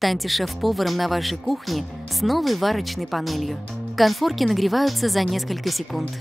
Станьте шеф-поваром на вашей кухне с новой варочной панелью. Конфорки нагреваются за несколько секунд.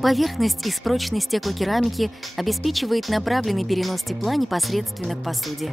Поверхность из прочной стеклокерамики обеспечивает направленный перенос тепла непосредственно к посуде.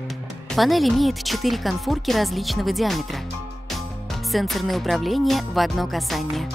Панель имеет 4 конфорки различного диаметра. Сенсорное управление в одно касание.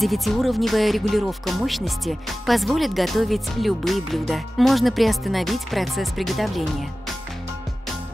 Девятиуровневая регулировка мощности позволит готовить любые блюда. Можно приостановить процесс приготовления.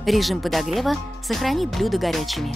Режим подогрева сохранит блюда горячими.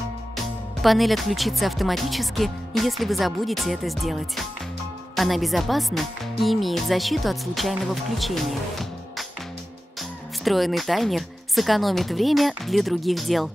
Панель отключится автоматически, если вы забудете это сделать. Она безопасна и имеет защиту от случайного включения. Встроенный таймер сэкономит время для других дел.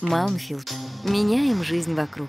Маунфилд. Меняем жизнь вокруг.